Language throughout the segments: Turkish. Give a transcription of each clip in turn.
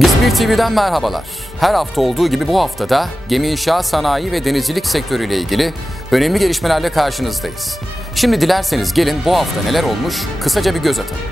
GİSBİR TV'den merhabalar. Her hafta olduğu gibi bu haftada gemi inşaat sanayi ve denizcilik sektörüyle ilgili önemli gelişmelerle karşınızdayız. Şimdi dilerseniz gelin bu hafta neler olmuş kısaca bir göz atalım.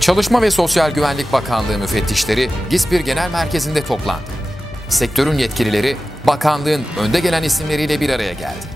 Çalışma ve Sosyal Güvenlik Bakanlığı müfettişleri GİSBİR Genel Merkezi'nde toplandı. Sektörün yetkilileri bakanlığın önde gelen isimleriyle bir araya geldi.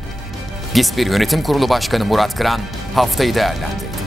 GİSBİR Yönetim Kurulu Başkanı Murat Kıran haftayı değerlendirdi.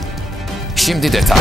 Şimdi detay.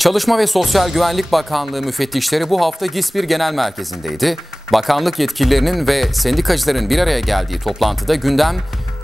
Çalışma ve Sosyal Güvenlik Bakanlığı müfettişleri bu hafta GİSBİR Genel Merkezi'ndeydi. Bakanlık yetkililerinin ve sendikacıların bir araya geldiği toplantıda gündem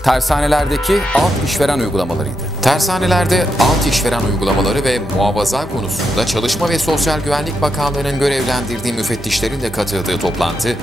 tersanelerdeki alt işveren uygulamalarıydı. Tersanelerde alt işveren uygulamaları ve muhafaza konusunda Çalışma ve Sosyal Güvenlik Bakanlığı'nın görevlendirdiği müfettişlerin de katıldığı toplantı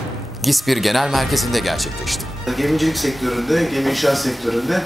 GİSBİR Genel Merkezi'nde gerçekleşti. Gemicilik sektöründe, gemi inşaat sektöründe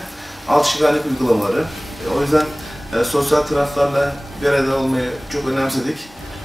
alt iş güvenlik uygulamaları. E, O yüzden e, sosyal taraflarla bir arada olmayı çok önemsedik.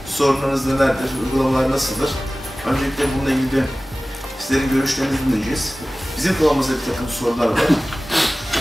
Sorunlarınız nelerdir, uygulamalar nasıldır? Öncelikle bununla ilgili sizlerin görüşlerinizi dinleyeceğiz. Bizim kafamızda bir takım sorular var.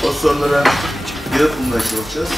O sorulara yanıt bulmaya çalışacağız.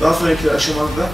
Daha sonraki aşamada da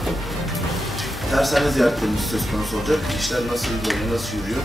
tershane ziyaretlerimiz söz konusu olacak. İşler nasıl uygulanıyor, nasıl yürüyor?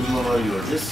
Uygulamaları göreceğiz.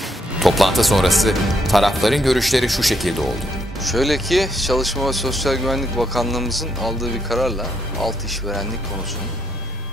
Toplantı sonrası tarafların görüşleri şu şekilde oldu. Şöyle ki Çalışma ve Sosyal Güvenlik Bakanlığımızın aldığı bir kararla alt işverenlik konusunun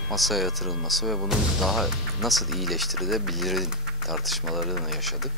masaya yatırılması ve bunun daha nasıl iyileştirilebilir tartışmalarını yaşadık.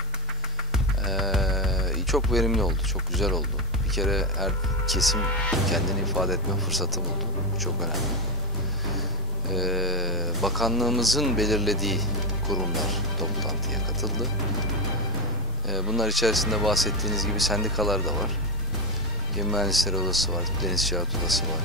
Ee, çok verimli oldu, çok güzel oldu. Bir kere her kesim kendini ifade etme fırsatı buldu. Bu çok önemli. Ee, bakanlığımızın belirlediği kurumlar toplantıya katıldı. Ee, Bunlar içerisinde bahsettiğiniz gibi sendikalar da var. Gemi Mühendisleri Odası var, Deniz Şahit Odası var,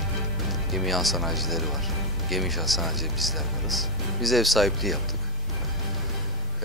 Gemi Yan Sanayicileri var, Gemi İnşaat Sanayicileri bizler varız. Biz ev sahipliği yaptık.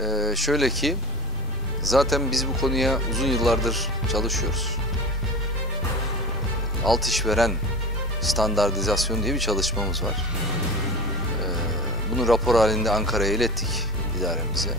Ee, şöyle ki, zaten biz bu konuya uzun yıllardır çalışıyoruz. Alt işveren standartizasyon diye bir çalışmamız var. Ee, bunu rapor halinde Ankara'ya ilettik idaremize.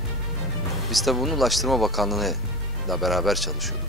Biz tabii bunu Ulaştırma Bakanlığı'yla beraber çalışıyorduk.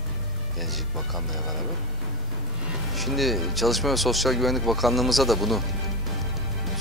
Denizcilik Bakanlığı'yla beraber. Şimdi Çalışma ve Sosyal Güvenlik Bakanlığımıza da bunu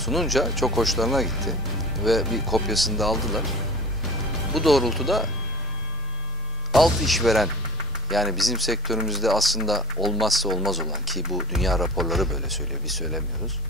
sununca çok hoşlarına gitti. Ve bir kopyasını da aldılar. Bu doğrultuda alt işveren yani bizim sektörümüzde aslında olmazsa olmaz olan ki bu dünya raporları böyle söylüyor biz söylemiyoruz.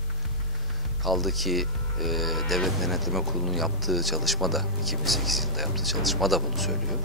Kaldı ki e, Devlet Denetleme Kurulu'nun yaptığı çalışma da 2008 yılında yaptığı çalışma da bunu söylüyor.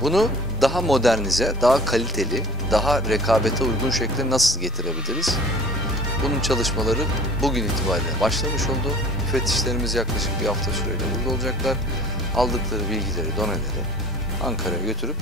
Bunu daha modernize, daha kaliteli, daha rekabete uygun şekilde nasıl getirebiliriz? Bunun çalışmaları bugün itibariyle başlamış oldu. Müfettişlerimiz yaklaşık bir hafta süreyle burada olacaklar. Aldıkları bilgileri, doneleri Ankara'ya götürüp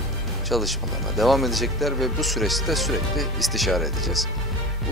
çalışmalarına devam edecekler ve bu süreçte sürekli istişare edeceğiz.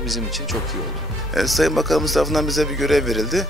Bu bizim için çok iyi oldu. E, Sayın Bakanımız tarafından bize bir görev verildi.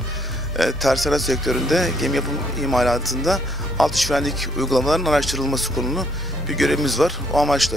E, tersane sektöründe gemi yapım imalatında alt işverenlik uygulamalarının araştırılması konulu bir görevimiz var. O amaçla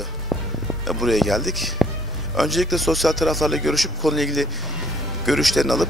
e, buraya geldik. Öncelikle sosyal taraflarla görüşüp konuyla ilgili görüşlerini alıp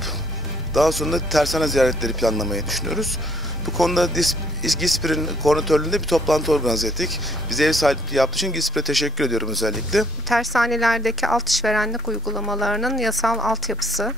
daha sonra da tersane ziyaretleri planlamayı düşünüyoruz. Bu konuda Dis- GİSPİR'in koordinatörlüğünde bir toplantı organize ettik. Bize ev sahipliği yaptığı için GİSPİR'e teşekkür ediyorum özellikle. tersanelerdeki alt işverenlik uygulamalarının yasal altyapısı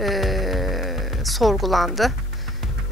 eee, sorgulandı.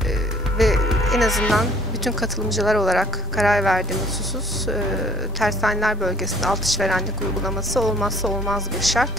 Eee, ve en azından bütün katılımcılar olarak karar verdiğimiz husus eee tersaneler bölgesinde alt işverenlik uygulaması olmazsa olmaz bir şart.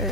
Eee,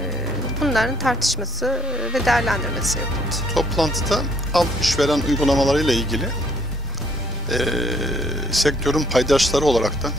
bunların tartışması ve değerlendirmesi yapıldı. Toplantıda alt işveren uygulamalarıyla ilgili eee, sektörün paydaşları olaraktan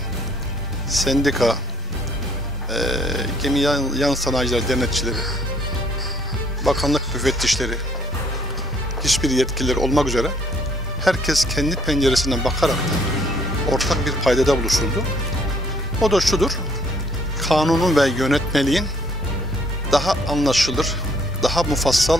sendika, eee, gemi yan, yan sanayiciler denetçileri, bakanlık müfettişleri, hiçbir yetkilileri olmak üzere herkes kendi penceresinden bakarak ortak bir paydada buluşuldu. O da şudur, kanunun ve yönetmeliğin daha anlaşılır, daha mufassal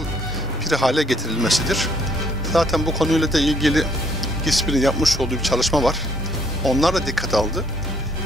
bir hale getirilmesidir. Zaten bu konuyla da ilgili GİSPİR'in yapmış olduğu bir çalışma var. Onlar da dikkat aldı.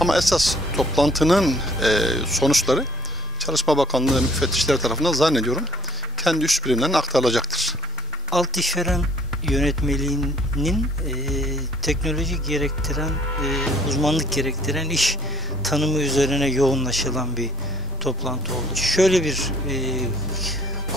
Ama esas toplantının e, sonuçları Çalışma Bakanlığı müfettişleri tarafından zannediyorum kendi üst birimlerine aktarılacaktır. alt işveren yönetmeliğinin e, teknoloji gerektiren, e, uzmanlık gerektiren iş tanımı üzerine yoğunlaşılan bir toplantı oldu. Şöyle bir e,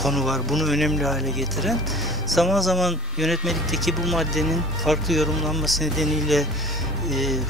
konu var bunu önemli hale getiren. Zaman zaman yönetmelikteki bu maddenin farklı yorumlanması nedeniyle e,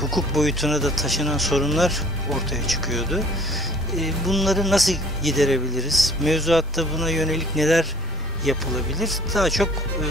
hukuk boyutuna da taşınan sorunlar ortaya çıkıyordu. E, bunları nasıl giderebiliriz? Mevzuatta buna yönelik neler yapılabilir? Daha çok e,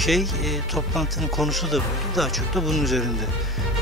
şey e, toplantının konusu da buydu. Daha çok da bunun üzerinde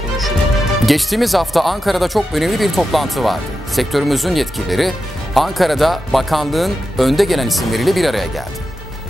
konuşuldu. Geçtiğimiz hafta Ankara'da çok önemli bir toplantı vardı. Sektörümüzün yetkilileri Ankara'da bakanlığın önde gelen isimleriyle bir araya geldi.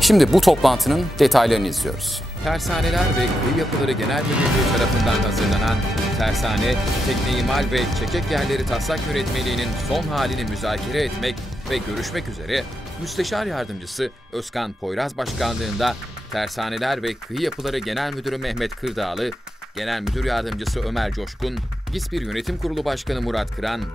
Şimdi bu toplantının detaylarını izliyoruz. Tersaneler ve Kıyı Yapıları Genel Müdürlüğü tarafından hazırlanan Tersane, Tekne İmal ve Çekek Yerleri Taslak Yönetmeliğinin son halini müzakere etmek ve görüşmek üzere Müsteşar Yardımcısı Özkan Poyraz Başkanlığında Tersaneler ve Kıyı Yapıları Genel Müdürü Mehmet Kırdağlı, Genel Müdür Yardımcısı Ömer Coşkun, GİSPİR Yönetim Kurulu Başkanı Murat Kıran,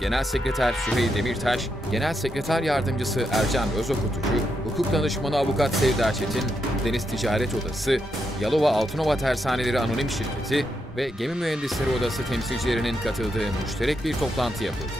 Genel Sekreter Süheyl Demirtaş, Genel Sekreter Yardımcısı Ercan Özokutucu, Hukuk Danışmanı Avukat Sevda Çetin, Deniz Ticaret Odası, Yalova Altınova Tersaneleri Anonim Şirketi ve Gemi Mühendisleri Odası temsilcilerinin katıldığı müşterek bir toplantı yapıldı.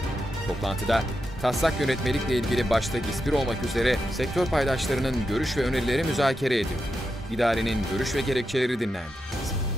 Toplantıda taslak yönetmelikle ilgili başta GİSPİR olmak üzere sektör paydaşlarının görüş ve önerileri müzakere edildi. İdarenin görüş ve gerekçeleri dinlendi.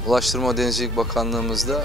Ulaştırma Denizcilik Bakanlığımızda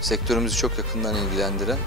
sektörümüzü çok yakından ilgilendiren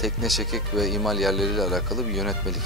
tekne çekek ve imal yerleriyle alakalı bir yönetmelik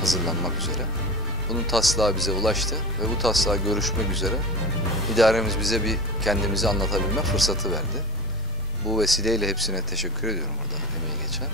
hazırlanmak üzere. Bunun taslağı bize ulaştı ve bu taslağı görüşmek üzere idaremiz bize bir kendimizi anlatabilme fırsatı verdi. Bu vesileyle hepsine teşekkür ediyorum burada emeği geçen.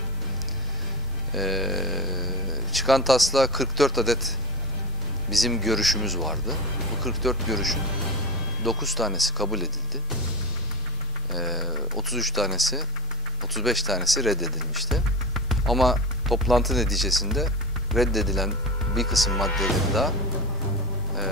Ee, çıkan taslağa 44 adet bizim görüşümüz vardı. Bu 44 görüşün 9 tanesi kabul edildi. Ee, 33 tanesi, 35 tanesi reddedilmişti. Ama toplantı neticesinde reddedilen bir kısım maddeleri daha e,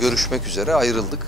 görüşmek üzere ayrıldık.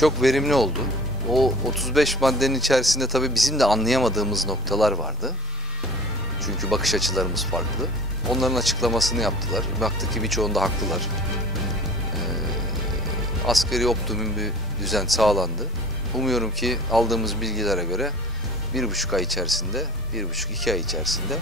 Çok verimli oldu. O 35 maddenin içerisinde tabii bizim de anlayamadığımız noktalar vardı. Çünkü bakış açılarımız farklı. Onların açıklamasını yaptılar. Baktık ki birçoğunda haklılar. Ee, asgari optimum bir düzen sağlandı. Umuyorum ki aldığımız bilgilere göre bir buçuk ay içerisinde, bir buçuk iki ay içerisinde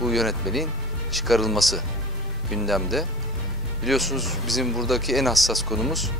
bu yönetmeliğin çıkarılması gündemde. Biliyorsunuz bizim buradaki en hassas konumuz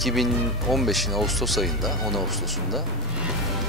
2015'in Ağustos ayında, 10 Ağustos'unda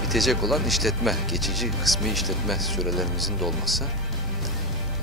bitecek olan işletme, geçici kısmi işletme sürelerimizin dolması.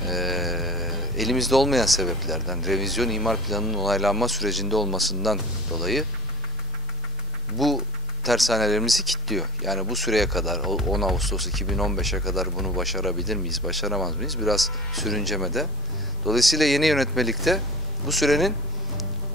Ee, elimizde olmayan sebeplerden, revizyon imar planının onaylanma sürecinde olmasından dolayı bu tersanelerimizi kilitliyor. Yani bu süreye kadar, 10 Ağustos 2015'e kadar bunu başarabilir miyiz, başaramaz mıyız? Biraz sürüncemede. Dolayısıyla yeni yönetmelikte bu sürenin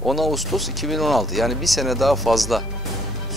10 Ağustos 2016 yani bir sene daha fazla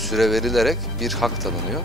süre verilerek bir hak tanınıyor.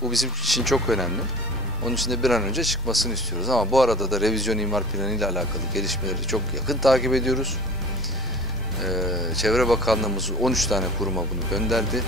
Bu bizim için çok önemli. Onun için de bir an önce çıkmasını istiyoruz. Ama bu arada da revizyon imar planı ile alakalı gelişmeleri çok yakın takip ediyoruz. Ee, Çevre Bakanlığımız 13 tane kuruma bunu gönderdi.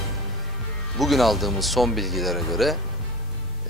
Bugün aldığımız son bilgilere göre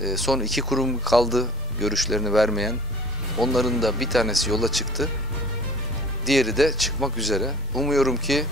e, son iki kurum kaldı görüşlerini vermeyen. Onların da bir tanesi yola çıktı. Diğeri de çıkmak üzere. Umuyorum ki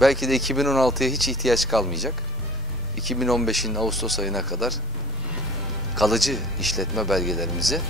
belki de 2016'ya hiç ihtiyaç kalmayacak. 2015'in Ağustos ayına kadar kalıcı işletme belgelerimizi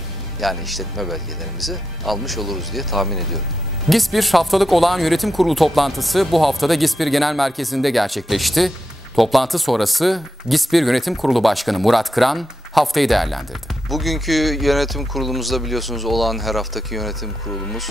yani işletme belgelerimizi almış oluruz diye tahmin ediyorum. GİSPİR haftalık olağan yönetim kurulu toplantısı bu haftada GİSPİR Genel Merkezi'nde gerçekleşti. Toplantı sonrası GİSPİR Yönetim Kurulu Başkanı Murat Kıran haftayı değerlendirdi. Bugünkü yönetim kurulumuzda biliyorsunuz olağan her haftaki yönetim kurulumuz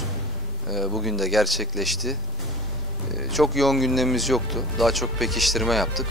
e, bugün de gerçekleşti. E, çok yoğun gündemimiz yoktu. Daha çok pekiştirme yaptık.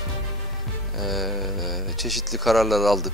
E, çeşitli kararlar aldık.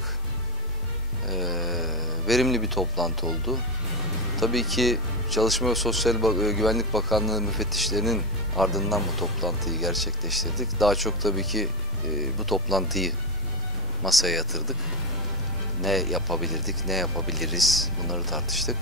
Verimli bir toplantı oldu. Tabii ki Çalışma ve Sosyal Güvenlik Bakanlığı müfettişlerinin ardından bu toplantıyı gerçekleştirdik. Daha çok tabii ki bu toplantıyı masaya yatırdık. Ne yapabilirdik, ne yapabiliriz bunları tartıştık.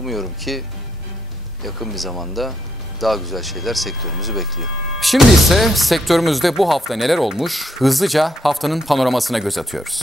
Umuyorum ki yakın bir zamanda daha güzel şeyler sektörümüzü bekliyor. Şimdi ise sektörümüzde bu hafta neler olmuş hızlıca haftanın panoramasına göz atıyoruz.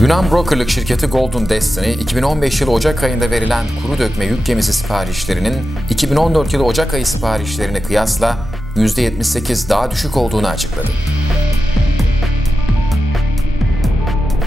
Yunan brokerlık şirketi Golden Destiny, 2015 yılı Ocak ayında verilen kuru dökme yük gemisi siparişlerinin 2014 yılı Ocak ayı siparişlerine kıyasla %78 daha düşük olduğunu açıkladı.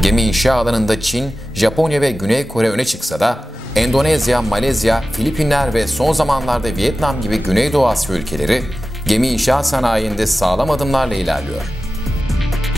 Gemi inşa alanında Çin, Japonya ve Güney Kore öne çıksa da Endonezya, Malezya, Filipinler ve son zamanlarda Vietnam gibi Güneydoğu Asya ülkeleri gemi inşaat sanayinde sağlam adımlarla ilerliyor.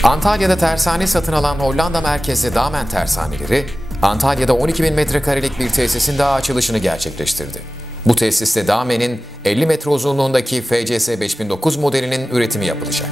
Antalya'da tersane satın alan Hollanda merkezli Damen tersaneleri, Antalya'da 12 bin metrekarelik bir tesisin daha açılışını gerçekleştirdi. Bu tesiste Damen'in 50 metre uzunluğundaki FCS 5009 modelinin üretimi yapılacak.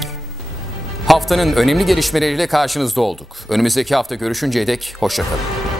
Haftanın önemli gelişmeleriyle karşınızda olduk. Önümüzdeki hafta görüşünceye dek hoşçakalın.